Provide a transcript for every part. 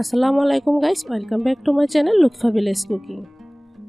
আসসালামু আলাইকুম guys, welcome back to my channel Lutfa village cooking.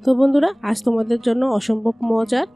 তো বন্ধুরা, আজ তোমাদের জন্য অসম্ভব মজার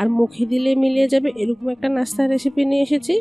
আর মুখে দিলে মিলিয়ে যাবে এরকম একটা নাস্তার রেসিপি নিয়ে এসেছি।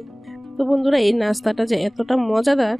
তো বন্ধুরা, এই নাস্তাটা যে এতটা মজাদার,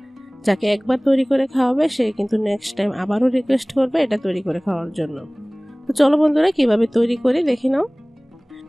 যাকে একবার তৈরি করে খাওয়াবে, সে কিন্তু নেক্সট টাইম আবারও রিকোয়েস্ট করবে এটা তৈরি করে খাওয়ার জন্য। তো চলো বন্ধুরা, কীভাবে তৈরি করে দেখে নাও।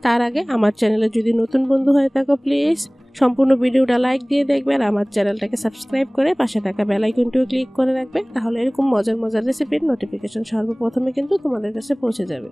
তার আগে আমার চ্যানেলে যদি নতুন বন্ধু হয়ে থাকো প্লিজ সম্পূর্ণ ভিডিওটা লাইক দিয়ে দেখবে আর আমার চ্যানেলটাকে সাবস্ক্রাইব করে পাশে থাকা বেলাইকনটিও ক্লিক করে রাখবে তাহলে এরকম মজার মজার রেসিপির নোটিফিকেশন সর্বপ্রথমে কিন্তু তোমাদের কাছে পৌঁছে যাবে।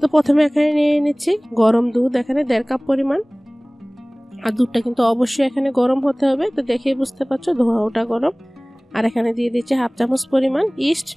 তো প্রথমে এখানে নিয়ে নিচ্ছি গরম দুধ, এখানে দেড় কাপ পরিমাণ। আর দুধটা কিন্তু অবশ্যই এখানে গরম হতে হবে, তো দেখেই বুঝতে পারছ ধোয়া ওটা গরম। আর এখানে দিয়ে দিচ্ছি হাফ চামচ পরিমাণ ইস্ট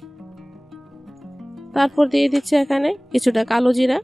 তারপর দিয়ে দিচ্ছি এখানে কিছুটা কালো জিরা।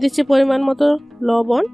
দিচ্ছি পরিমাণ মতো লবণ।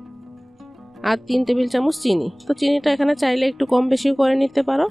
আর তিন টেবিল চামচ চিনি। তো চিনিটা এখানে চাইলে একটু কম বেশিও করে নিতে পারো।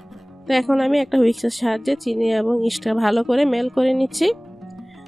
তো এখন আমি একটা হুইক্সের সাহায্যে চিনি এবং ইস্টটা ভালো করে মেল করে নিচ্ছি।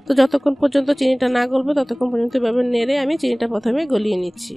তো যতক্ষণ পর্যন্ত চিনিটা না গলবে, ততক্ষণ পর্যন্ত এভাবে নেড়ে আমি চিনিটা প্রথমে গলিয়ে নিচ্ছি।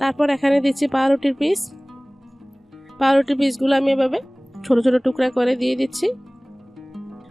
তারপর এখানে দিচ্ছি পাউরুটির পিস। পাউরুটির পিসগুলো আমি এভাবে ছোট ছোট টুকরা করে দিয়ে দিচ্ছি।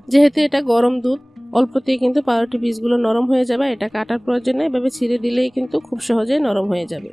যেহেতু এটা গরম দুধ অল্পতেই কিন্তু পাউরুটি পিসগুলো নরম হয়ে যাবে, এটা কাটার প্রয়োজন নেই এভাবে ছিঁড়ে দিলেই কিন্তু খুব সহজেই নরম হয়ে যাবে।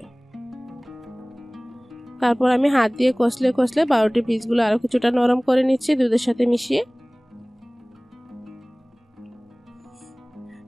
তারপর আমি হাত দিয়ে কষলে কষলে পাউরুটি পিসগুলো আরও কিছুটা নরম করে নিচ্ছি দুধের সাথে মিশিয়ে।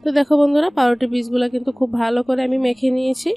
তো দেখো বন্ধুরা, পাউরুটি পিসগুলো কিন্তু খুব ভালো করে আমি মেখে নিয়েছি।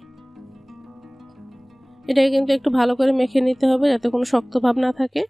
এটাকে কিন্তু একটু ভালো করে মেখে নিতে হবে যাতে কোনো শক্ত ভাব না থাকে।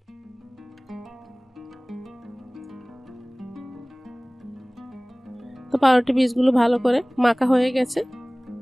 তো পাউরুটি বীজগুলো ভালো করে মাখা হয়ে গেছে।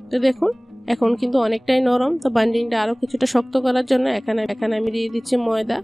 তো দেখুন, এখন কিন্তু অনেকটাই নরম। তো বান্ডিংটা আরও কিছুটা শক্ত করার জন্য এখানে এখানে আমি দিয়ে দিচ্ছি ময়দা।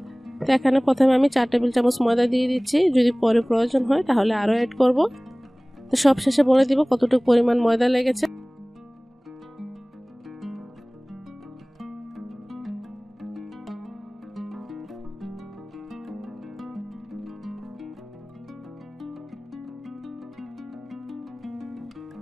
তো এখানে প্রথমে আমি চার টেবিল চামচ ময়দা দিয়ে দিচ্ছি। যদি পরে প্রয়োজন হয় তাহলে আরও অ্যাড করব। তো সব শেষে বলে দিব কতটুকু পরিমাণ ময়দা লেগেছে।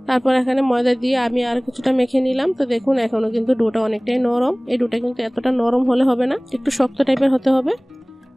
তারপর এখানে ময়দা দিয়ে আমি আর কিছুটা মেখে নিলাম। তো দেখুন এখনও কিন্তু ডোটা অনেকটাই নরম। এই ডোটা কিন্তু এতটা নরম হলে হবে না, একটু শক্ত টাইপের হতে হবে।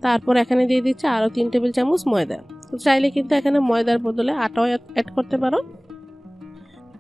তারপর এখানে দিয়ে দিচ্ছে আরও তিন টেবিল চামচ ময়দা। তো চাইলে কিন্তু এখানে ময়দার বদলে আটাও অ্যাড করতে পারো।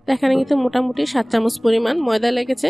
তো এখানে কিন্তু মোটামুটি সাত চামচ পরিমাণ ময়দা লেগেছে।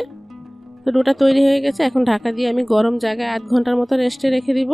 তো ডোটা তৈরি হয়ে গেছে। এখন ঢাকা দিয়ে আমি গরম জায়গায় আধ ঘণ্টার মতো রেস্টে রেখে দিব।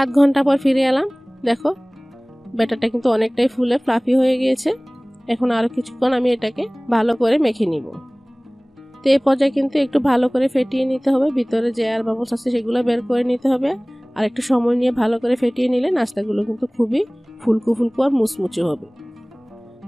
আধ ঘণ্টা পর ফিরে এলাম। দেখো, ব্যাটারটা কিন্তু অনেকটাই ফুলে ফ্লাফি হয়ে গিয়েছে। এখন আরও কিছুক্ষণ আমি এটাকে ভালো করে মেখে নিব। তো এই পর্যায়ে কিন্তু একটু ভালো করে ফেটিয়ে নিতে হবে। ভিতরে যে আর বাবস আছে সেগুলো বের করে নিতে হবে। আর একটু সময় নিয়ে ভালো করে ফেটিয়ে নিলে নাস্তাগুলো কিন্তু খুবই ফুলকু ফুলকু আর মুচমুচে হবে।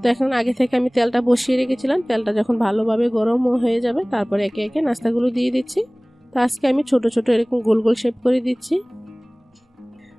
তো এখন আগে থেকে আমি তেলটা বসিয়ে রেখেছিলাম। তেলটা যখন ভালোভাবে গরম হয়ে যাবে, তারপরে একে একে নাস্তাগুলো দিয়ে দিচ্ছি। তো আজকে আমি ছোট ছোট এরকম গোল গোল শেপ করে দিচ্ছি।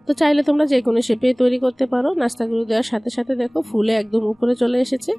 তো চাইলে তোমরা যে কোনো শেপে তৈরি করতে পারো। নাস্তাগুলো দেওয়ার সাথে সাথে দেখো ফুলে একদম উপরে চলে এসেছে।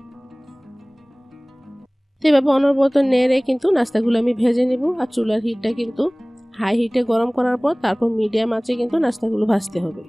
তো এভাবে অনবরত নেড়ে কিন্তু নাস্তাগুলো আমি ভেজে নিব আর চুলার হিটটা কিন্তু হাই হিটে গরম করার পর তারপর মিডিয়াম আঁচে কিন্তু নাস্তাগুলো ভাজতে হবে।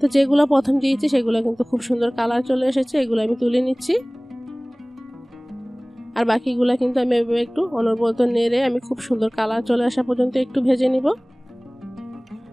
তো যেগুলো প্রথম দিয়েছি সেগুলো কিন্তু খুব সুন্দর কালার চলে এসেছে, এগুলো আমি তুলে নিচ্ছি। আর বাকিগুলো কিন্তু আমি এভাবে একটু অনবরত নেড়ে আমি খুব সুন্দর কালার চলে আসা পর্যন্ত একটু ভেজে নিব।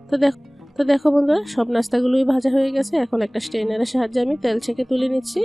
তো দেখো তো দেখো বন্ধুরা, সব নাস্তাগুলোই ভাজা হয়ে গেছে। এখন একটা স্টেনারের সাহায্যে আমি তেল ছেঁকে তুলে নিচ্ছি।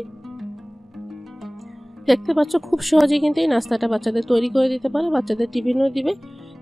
দেখতে পাচ্ছ, খুব সহজেই কিন্তু এই নাস্তাটা বাচ্চাদের তৈরি করে দিতে পারে। বাচ্চাদের টিফিনও দিবে।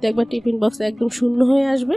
দেখবা টিফিন বক্স একদম শূন্য হয়ে আসবে।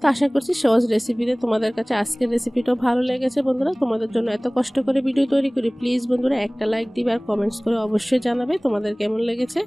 তো আশা করছি সহজ রেসিপিতে তোমাদের কাছে আজকের রেসিপিটাও ভালো লেগেছে বন্ধুরা। তোমাদের জন্য এত কষ্ট করে ভিডিও তৈরি করি, প্লিজ বন্ধুরা একটা লাইক দিবে আর কমেন্টস করে অবশ্যই জানাবে তোমাদের কেমন লেগেছে।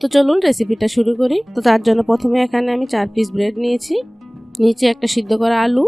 তো চলুন রেসিপিটা শুরু করি। তো তার জন্য প্রথমে এখানে আমি চার পিস ব্রেড নিয়েছি। নিচে একটা সিদ্ধ করা আলু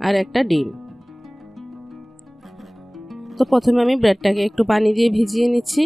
আর একটা ডিম। তো প্রথমে আমি ব্রেডটাকে একটু পানি দিয়ে ভিজিয়ে নিচ্ছি।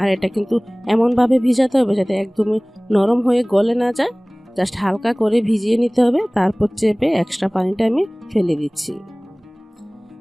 আর এটা কিন্তু এমনভাবে ভিজাতে হবে যাতে একদমই নরম হয়ে গলে না যায়। জাস্ট হালকা করে ভিজিয়ে নিতে হবে। তারপর চেপে এক্সট্রা পানিটা আমি ফেলে দিচ্ছি।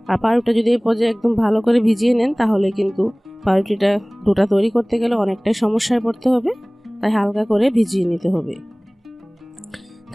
আর পাউরুটা যদি এই পর্যায়ে একদম ভালো করে ভিজিয়ে নেন, তাহলে কিন্তু পাউরুটিটা দুটা তৈরি করতে গেলে অনেকটাই সমস্যায় পড়তে হবে। তাই হালকা করে ভিজিয়ে নিতে হবে।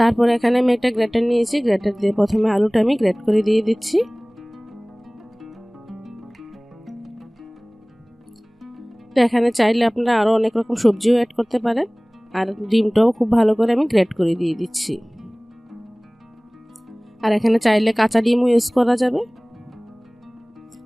তারপর এখানে আমি একটা গ্রেটার নিয়েছি, গ্রেটার দিয়ে প্রথমে আলুটা আমি গ্রেট করে দিয়ে দিচ্ছি। তো এখানে চাইলে আপনারা আরও অনেক রকম সবজিও অ্যাড করতে পারেন, আর ডিমটাও খুব ভালো করে আমি গ্রেট করে দিয়ে দিচ্ছি। আর এখানে চাইলে কাঁচা ডিমও ইউজ করা যাবে।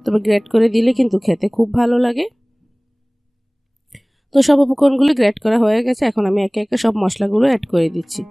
তবে গ্রেট করে দিলে কিন্তু খেতে খুব ভালো লাগে। তো সব উপকরণগুলি গ্রেট করা হয়ে গেছে, এখন আমি একে একে সব মশলাগুলো অ্যাড করে দিচ্ছি।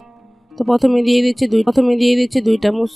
তো প্রথমে দিয়ে দিচ্ছি দুই, প্রথমে দিয়ে দিচ্ছি দুই চামচ,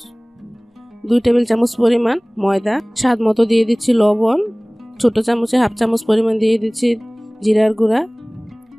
দুই টেবিল চামচ পরিমাণ ময়দা, স্বাদ মতো দিয়ে দিচ্ছি লবণ, ছোটো চামচে হাফ চামচ পরিমাণ দিয়ে দিচ্ছি জিরার গুঁড়া,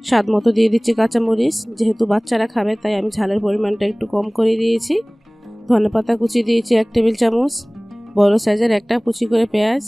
স্বাদ মতো দিয়ে দিচ্ছি কাঁচামরিচ। যেহেতু বাচ্চারা খাবে, তাই আমি ঝালের পরিমাণটা একটু কম করে দিয়েছি। ধনে পাতা কুচি দিয়েছি এক টেবিল চামচ, বড় সাইজের একটা কুচি করে পেঁয়াজ,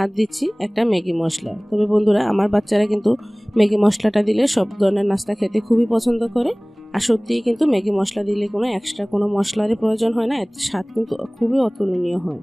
আর দিচ্ছি একটা ম্যাগি মশলা। তবে বন্ধুরা, আমার বাচ্চারা কিন্তু ম্যাগি মশলাটা দিলে সব ধরনের নাস্তা খেতে খুবই পছন্দ করে। আর সত্যিই কিন্তু ম্যাগি মশলা দিলে কোনো এক্সট্রা কোনো মশলারই প্রয়োজন হয় না এতে স্বাদ কিন্তু খুবই অতুলনীয় হয়।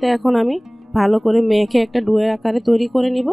তো এখন আমি ভালো করে মেখে একটা ডুয়ের আকারে তৈরি করে নিব।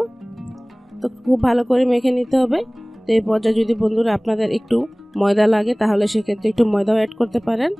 তো খুব ভালো করে মেখে নিতে হবে। তো এই পর্যায়ে যদি বন্ধুরা আপনাদের একটু ময়দা লাগে, তাহলে সেক্ষেত্রে একটু ময়দাও অ্যাড করতে পারেন।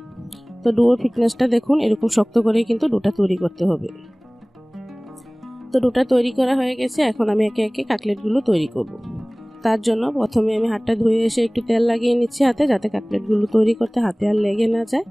তো ডুয়োর ফিটনেসটা দেখুন, এরকম শক্ত করেই কিন্তু ডুটা তৈরি করতে হবে। তো ডুটা তৈরি করা হয়ে গেছে, এখন আমি একে একে কাটলেটগুলো তৈরি করব। তার জন্য প্রথমে আমি হাতটা ধুয়ে এসে একটু তেল লাগিয়ে নিচ্ছি হাতে, যাতে কাটলেটগুলো তৈরি করতে হাতে আর লেগে না যায়।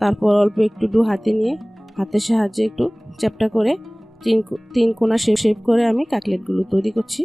তারপর অল্প একটু ডু হাতে নিয়ে হাতের সাহায্যে একটু চ্যাপটা করে তিন তিন কোনা শেপ শেপ করে আমি কাটলেটগুলো তৈরি করছি।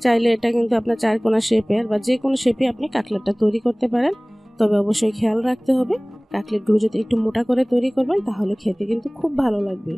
চাইলে এটা কিন্তু আপনার চার কোনা শেপের বা যে কোনো শেপে আপনি কাটলেটটা তৈরি করতে পারেন। তবে অবশ্যই খেয়াল রাখতে হবে কাটলেটগুলো যদি একটু মোটা করে তৈরি করবেন, তাহলে খেতে কিন্তু খুব ভালো লাগবে।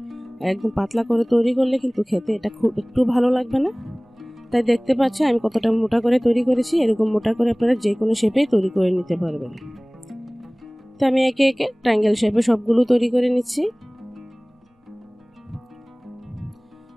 একদম পাতলা করে তৈরি করলে কিন্তু খেতে এটা খুব একটু ভালো লাগবে না। তাই দেখতে পাচ্ছি আমি কতটা মোটা করে তৈরি করেছি। এরকম মোটা করে আপনারা যে কোনো শেপেই তৈরি করে নিতে পারবেন। তো আমি একে একে ট্রাঙ্গেল শেপে সবগুলো তৈরি করে নিচ্ছি।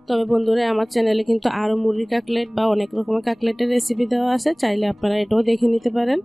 তবে বন্ধুরা, আমার চ্যানেলে কিন্তু আরও মুরগি কাকলেট বা অনেক রকমের কাকলেটের রেসিপি দেওয়া আছে। চাইলে আপনারা এটাও দেখে নিতে পারেন।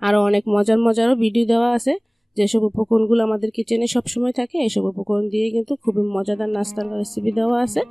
আরও অনেক মজার মজারও ভিডিও দেওয়া আছে। যেসব উপকরণগুলো আমাদের কিচেনে সবসময় থাকে এইসব উপকরণ দিয়ে কিন্তু খুবই মজাদার নাস্তার রেসিপি দেওয়া আছে।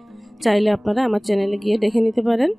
চাইলে আপনারা আমার চ্যানেলে গিয়ে দেখে নিতে পারেন।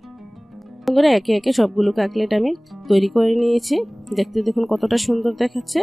বন্ধুরা, একে একে সবগুলো কাকলেট আমি তৈরি করে নিয়েছি। দেখতে দেখুন কতটা সুন্দর দেখাচ্ছে।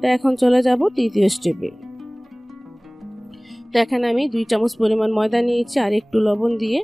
তা এখন চলে যাব তৃতীয় স্টেপে তো এখানে আমি দুই চামচ পরিমাণ ময়দা নিয়েছি আর একটু লবণ দিয়ে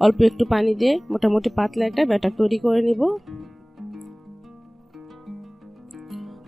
অল্প একটু পানি দিয়ে মোটামুটি পাতলা একটা ব্যাটার তৈরি করে নিব।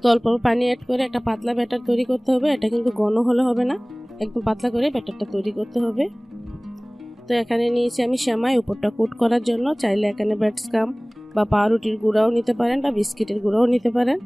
তো অল্প পানি অ্যাড করে একটা পাতলা ব্যাটার তৈরি করতে হবে। এটা কিন্তু ঘন হলে হবে না। একদম পাতলা করে ব্যাটারটা তৈরি করতে হবে। তো এখানে নিয়েছি আমি শ্যামাই উপরটা কুট করার জন্য। চাইলে এখানে ব্যাটসকাম বা পাউরুটির গুঁড়াও নিতে পারেন বা বিস্কিটের গুঁড়াও নিতে পারেন।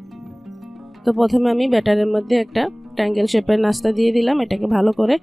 তো প্রথমে আমি ব্যাটারের মধ্যে একটা ট্যাঙ্গেল শেপের নাস্তা দিয়ে দিলাম। এটাকে ভালো করে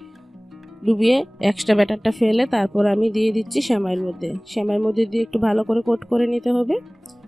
ডুবিয়ে এক্সট্রা ব্যাটারটা ফেলে তারপর আমি দিয়ে দিচ্ছি শ্যামাইয়ের মধ্যে। শ্যামাইয়ের মধ্যে দিয়ে একটু ভালো করে কোট করে নিতে হবে।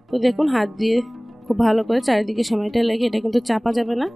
তো দেখুন হাত দিয়ে খুব ভালো করে চারিদিকে সেমাইটা লেগে, এটা কিন্তু চাপা যাবে না।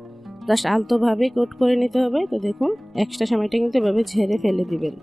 জাস্ট আলতোভাবে কোট করে নিতে হবে। তো দেখুন এক্সট্রা সেমাইটা কিন্তু এভাবে ঝেড়ে ফেলে দিবেন।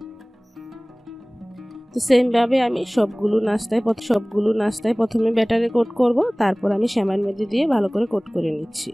তো সেমভাবে আমি সবগুলো নাস্তায় সবগুলো নাস্তায় প্রথমে ব্যাটারে কোট করব, তারপর আমি সেমাইয়ের মধ্যে দিয়ে ভালো করে কোট করে নিচ্ছি।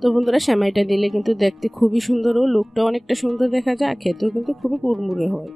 তো বন্ধুরা, সেমাইটা দিলে কিন্তু দেখতে খুবই সুন্দর ও লুকটা অনেকটা সুন্দর দেখা যায় খেতেও কিন্তু খুবই কুড়মুড়ে হয়।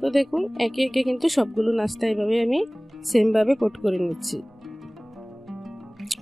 তো দেখুন, একে একে কিন্তু সবগুলো নাস্তা এভাবে আমি সেমভাবে কোট করে নিচ্ছি।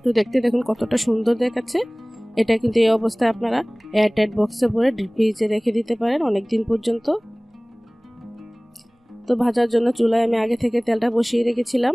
তো দেখতে দেখুন কতটা সুন্দর দেখাচ্ছে। এটা কিন্তু এই অবস্থায় আপনারা এয়ারটাইট বক্সে পরে ফ্রিজে রেখে দিতে পারেন অনেক দিন পর্যন্ত। তো ভাজার জন্য চুলায় আমি আগে থেকে তেলটা বসিয়ে রেখেছিলাম।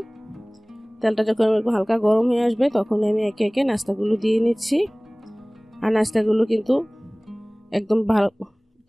তেলটা যখন হালকা গরম হয়ে আসবে তখন আমি একে একে নাস্তাগুলো দিয়ে নিচ্ছি। আর নাস্তাগুলো কিন্তু একদম ভালো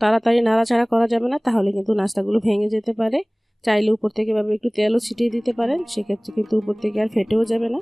তাড়াতাড়ি নাড়াচাড়া করা যাবে না, তাহলে কিন্তু নাস্তাগুলো ভেঙে যেতে পারে। চাইলে উপর থেকে এভাবে একটু তেলও ছিটিয়ে দিতে পারেন, সেক্ষেত্রে কিন্তু উপর থেকে আর ফেটেও যাবে না।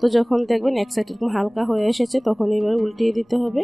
তো যখন দেখবেন এক সাইড এরকম হালকা হয়ে এসেছে, তখন এবার উল্টিয়ে দিতে হবে।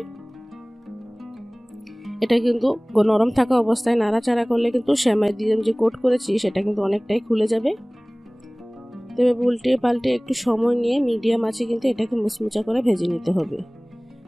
এটা কিন্তু নরম থাকা অবস্থায় নাড়াচাড়া করলে কিন্তু শ্যামাই দিয়ে যে কোট করেছি, সেটা কিন্তু অনেকটাই খুলে যাবে। তবে উল্টে পাল্টে একটু সময় নিয়ে মিডিয়াম আছে কিন্তু এটাকে মুচমুচা করে ভেজে নিতে হবে।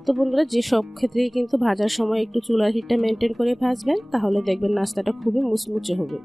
তো বন্ধুরা, যে সব ক্ষেত্রেই কিন্তু ভাজার সময় একটু চুলার হিটটা মেনটেন করে ভাজবেন, তাহলে দেখবেন নাস্তাটা খুবই মুচমুচে হবে।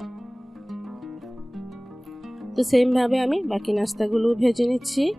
তো সেমভাবে আমি বাকি নাস্তাগুলো ভেজে নিচ্ছি।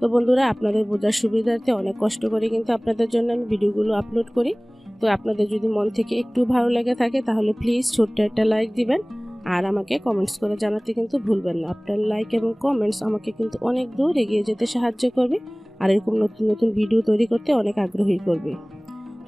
তো বন্ধুরা, আপনাদের বোঝার সুবিধার্থে অনেক কষ্ট করে কিন্তু আপনাদের জন্য আমি ভিডিওগুলো আপলোড করি। তো আপনাদের যদি মন থেকে একটু ভালো লেগে থাকে, তাহলে প্লিজ ছোট্ট একটা লাইক দিবেন। আর আমাকে কমেন্টস করে জানাতে কিন্তু ভুলবেন না। আপনার লাইক এবং কমেন্টস আমাকে কিন্তু অনেক দূর এগিয়ে যেতে সাহায্য করবে। আর এরকম নতুন নতুন ভিডিও তৈরি করতে অনেক আগ্রহী করবে।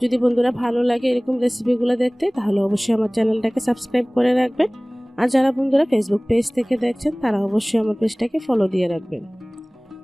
যদি বন্ধুরা ভালো লাগে এরকম রেসিপিগুলো দেখতে, তাহলে অবশ্যই আমার চ্যানেলটাকে সাবস্ক্রাইব করে রাখবেন। আর যারা বন্ধুরা ফেসবুক পেজ থেকে দেখছেন, তারা অবশ্যই আমার পেজটাকে ফলো দিয়ে রাখবেন।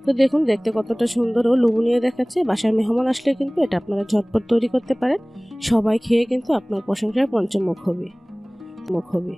তো দেখুন, দেখতে কতটা সুন্দর ও লুবনীয় দেখাচ্ছে। বাসায় মেহমান আসলে কিন্তু এটা আপনারা ঝটপট তৈরি করতে পারেন। সবাই খেয়ে কিন্তু আপনার প্রশংসায় পঞ্চমুখ হবে। মুখ হবে।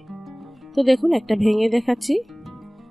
তো দেখুন, একটা ভেঙে দেখাচ্ছি।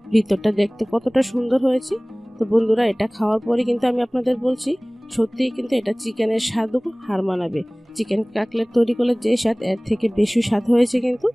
ভিতরটা দেখতে কতটা সুন্দর হয়েছে। তো বন্ধুরা, এটা খাওয়ার পরে কিন্তু আমি আপনাদের বলছি, সত্যিই কিন্তু এটা চিকেনের স্বাদও হার মানাবে। চিকেন কাটলেট তৈরি করলে যে স্বাদ, এর থেকে বেশি স্বাদ হয়েছে কিন্তু।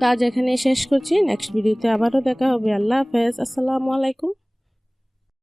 কাজ এখানে শেষ করছি। নেক্সট ভিডিওতে আবারও দেখা হবে। আল্লাহ হাফেজ। আসসালামু আলাইকুম।